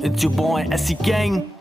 It's your boy SC Gang.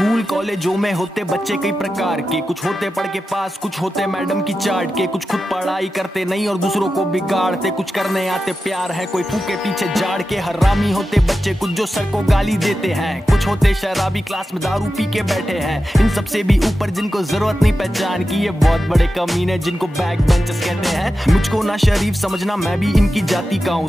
School, कॉलेजों में होते बच्चे कई प्रकार के। कुछ होते पढ़ के पास, कुछ होते मैडम की चार्ट के। कुछ खुद पढ़ाई करते नहीं और दूसरों को बिगाड़ते। कुछ करने आते, प्यार है कोई फूके पीछे जाड़ के। हरामी होते बच्चे, कुछ जो सर को गाली देते हैं। कुछ होते शराबी क्लास में दारू पी के बैठे हैं। इन सबसे भी ऊपर जिनको ज़रूरत नहीं पहचान की, ये बहुत बड़े कमीने जिनको बैक बेंचेस कहते हैं। मुझको ना शरीफ समझना, मैं भी इनकी जाति का हूँ।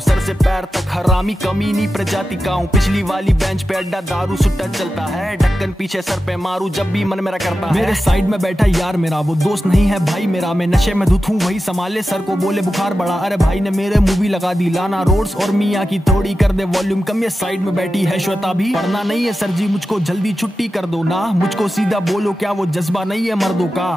सर से पैर तक हरामी कमीनी प्रजाति का हूँ। पिछली वाली बेंच पे अड्डा दारू सुट्टा चलता है। ढक्कन पीछे सर पे मारू जब भी मन मेरा करता मेरे साइड में बैठा यार मेरा, वो दोस्त नहीं है भाई मेरा। मैं नशे में धुत हूँ, वही संभाले। सर को बोले, बुखार बड़ा अरे भाई ने मेरे मूवी लगा दी। लाना रोड्स और मियाँ की थोड़ी कर दे। वॉल्यूम कम ये साइड में बैठी है श्वेता भी। पढ़ना नहीं है, सर जी, मुझको जल्दी छुट्टी कर दो ना। मुझको सीधा बोलो, क्या वो जज्बा नहीं है मर्दों का?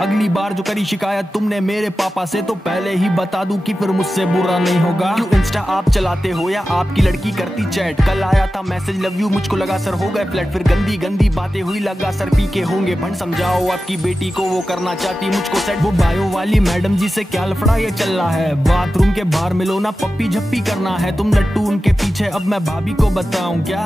अगली बार जो करी शिकायत तुमने मेरे पापा से तो पहले ही बता दूँ कि फिर मुझसे बुरा नहीं होगा। क्यों इंस्टा आप चलाते हो या आपकी लड़की करती चैट? कल आया था मैसेज लव यू मुझको लगा सर हो गए फ्लैट फिर गंदी गंदी बातें हुई लगा सर पी के होंगे भंड। समझाओ आपकी बेटी को वो करना चाहती, मुझको सेट वो बायो वाली मैडम जी से क्या लफड़ा ये चल रहा है? बाथरूम के बाहर मिलो ना, पप्पी झप्पी करना है। तुम लट्टू उनके पीछे, अब मैं भाभी को बताऊँ। क्या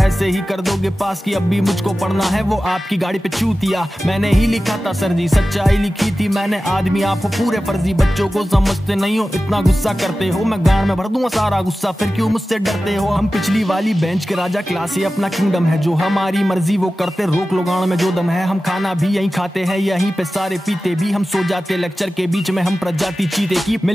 ऐसे ही कर दोगे पास की, अब भी मुझको पढ़ना है। वो आपकी गाड़ी पे चूतिया मैंने ही लिखा था सर जी, सच्चाई लिखी थी मैंने। आदमी आप पूरे फर्जी, बच्चों को समझते नहीं हो, इतना गुस्सा करते हो। मैं गाड़ में भर दूँगा सारा गुस्सा, फिर क्यों मुझसे डरते हो? हम पिछली वाली बेंच के राजा क्लास ही अपना किंगडम है। जो हमारी मर्ज़ी, वो करते, रोक लो गाड़ में जो दम है, हम खाना भी यहीं खाते हैं, यहीं पे सारे पीते भी। हम सो जाते लेक्चर के बीच में, हम प्रजाति चीते की। मैं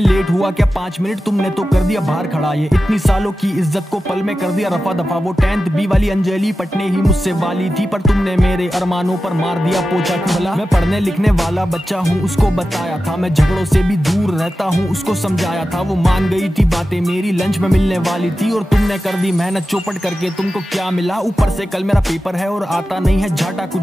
लेट हुआ क्या पाँच मिनट तुमने तो कर दिया बाहर खड़ा ये। इतनी सालों की इज़्ज़त को पल में कर दिया रफा दफ़ा। वो टेंथ बी वाली अंजलि पटने ही मुझसे वाली थी, पर तुमने मेरे अरमानों पर मार दिया पोछा क्यों भला। मैं पढ़ने लिखने वाला बच्चा हूँ, उसको बताया था। मैं झगड़ों से भी दूर रहता हूँ, उसको समझाया था। वो मान गई थी बातें मेरी लंच में मिलने वाली थी, और तुमने कर दी मेहनत चौपट करके तुमको क्या मिला? ऊपर से कल मेरा पेपर है और आता नहीं है, झाटा कुछ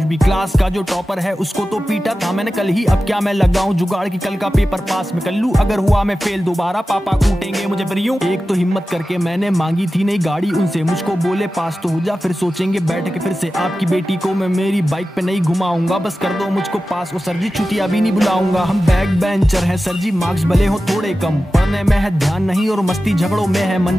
भी क्लास का जो टॉपर है, उसको तो पीटा था मैंने। कल ही अब क्या मैं लगाऊँ? जुगाड़ की कल का पेपर पास में। कर लूँ अगर हुआ मैं फेल दोबारा, पापा कूटेंगे मुझे फिर एक तो हिम्मत करके मैंने मांगी थी नई गाड़ी उनसे। मुझको बोले, पास तो हो जा, फिर सोचेंगे, बैठ के फिर से आपकी बेटी को मैं मेरी बाइक पे नहीं घुमाऊँगा। बस कर दो मुझको पास, और सर जी छुट्टी अभी नहीं बुलाऊँगा। हम बैक बेंचर हैं, सर जी मार्क्स भले हो थोड़े कम। पढ़ने में है ध्यान नहीं, और मस्ती झगड़ों में है मन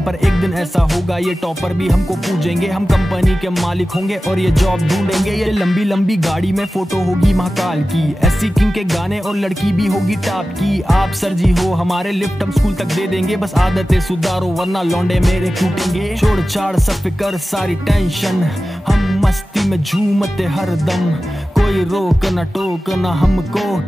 पर। एक दिन ऐसा होगा, ये टॉपर भी हमको पूजेंगे। हम कंपनी के मालिक होंगे, और ये जॉब ढूंढेंगे। ये लंबी लंबी लंबी गाड़ी में फ़ोटो होगी महाकाल की। एससी किंग के गाने और लड़की भी होगी टॉप की। आप सर जी हो, हमारे लिफ्ट हम स्कूल तक दे देंगे। बस आदतें सुधारो, वरना लौंडे मेरे कूटेंगे छोड़ छाड़, सब फिकर, सारी टेंशन। हम मस्ती में झूमते हर दम। कोई रोक न टोक न हमको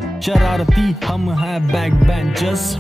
शरारती, हम हैं back benchers.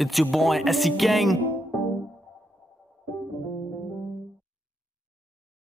It's your boy SC Gang.